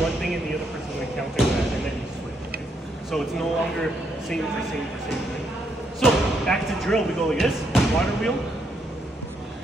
one thing and the other person's gonna counter that, and then you switch. So it's no longer same for same for same. thing. So back to drill, we go like this. Water wheel.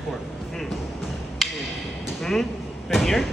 Four. Hmm. Hmm. Then here.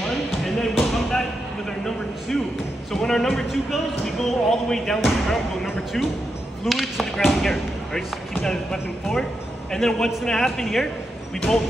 One, and then we'll come back with our number two. So when our number two goes, we go all the way down to the ground, go number two, fluid to the ground here. All right, so keep that weapon forward. And then what's gonna happen here? We both,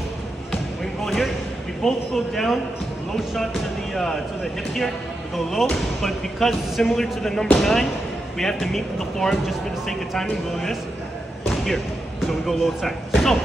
we go here, we both go down, low shot to the uh, to the hip here. We go low, but because similar to the number nine, we have to meet with the forearm just for the sake of timing. Go like this, here. So we go low side. So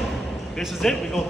this is it. We go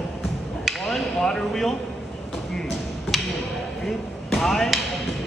one water wheel, hmm, hmm, hmm, high,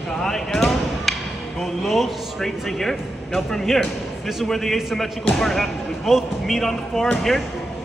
high down, go low straight to here. Now from here, this is where the asymmetrical part happens. We both meet on the forearm here.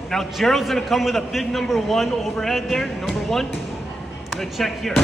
Now Gerald's gonna come with a big number one overhead there, number one. I'm gonna check here,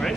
right?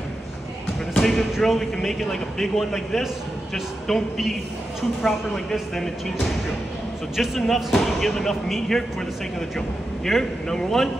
For the sake of the drill, we can make it like a big one like this. Just don't be too proper like this, then it changes the drill. So just enough so you give enough meat here for the sake of the drill. Here, number one,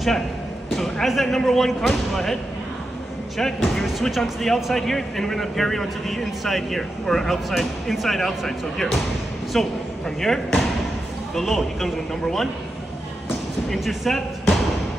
check. So as that number one comes, go ahead, check. We're gonna switch onto the outside here, and we're gonna parry onto the inside here, or outside, inside, outside, so here. So from here, go low. He comes with number one, intercept,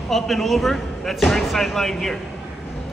up and over, that's your inside line here.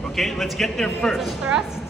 Okay, let's get there first. Thrust.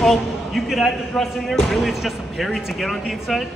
Oh, you could add the thrust in there. Really, it's just a parry to get on the inside.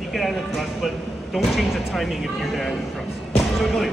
You could add the thrust, but don't change the timing if you're gonna add the thrust. So it goes.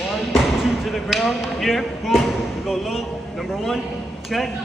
One, two to the ground. Here, boom. We go low. Number one, check.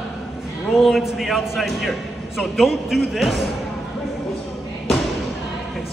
Roll into the outside here. So don't do this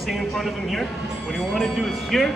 stay in front of him here. What you want to do is here,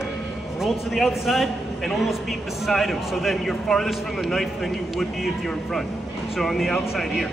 roll to the outside and almost be beside him. So then you're farthest from the knife than you would be if you're in front. So on the outside here.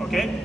Okay?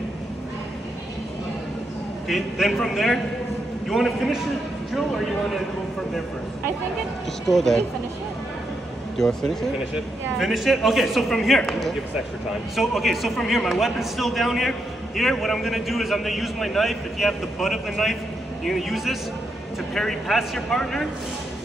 Okay, then from there, you want to finish the drill or you want to go from there first? I think it. Just go there. Finish it? Do you want to finish it? Finish it. Yeah. Finish it? Okay, so from here. Okay. Give us extra time. So, okay, so from here, my weapon's still down here. Here, what I'm gonna do is I'm gonna use my knife. If you have the butt of the knife, you're gonna use this to parry past your partner.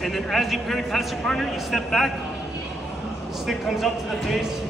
And then as you parry past your partner, you step back, stick comes up to the face.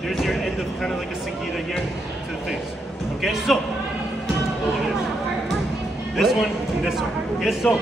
There's your end of kind of like a Sakita here to the face. Okay, so, this. One and this one. Okay, so,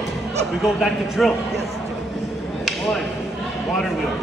we go back to drill. One, water wheel.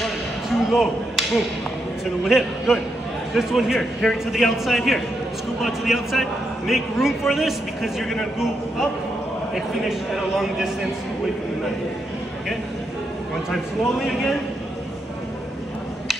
One, two low, boom, to the hip, good. This one here, carry to the outside here. Scoop out to the outside. Make room for this because you're gonna go up and finish at a long distance away from the knife. Okay? One time slowly again.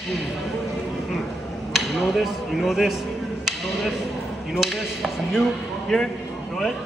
Hmm. You know this, you know this, you know this, you know this. It's new here. Go ahead.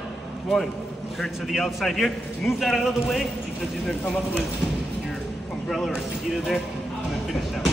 One. Curve to the outside here. Move that out of the way because you're gonna come up with your umbrella or Sakita there and finish that.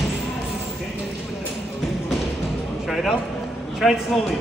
Okay? Try it out. Try it slowly.